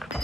work.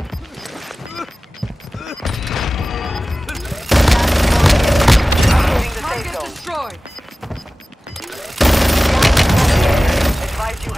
You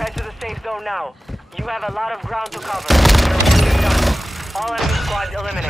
now. You have a lot of ground to cover. All enemy squads eliminated.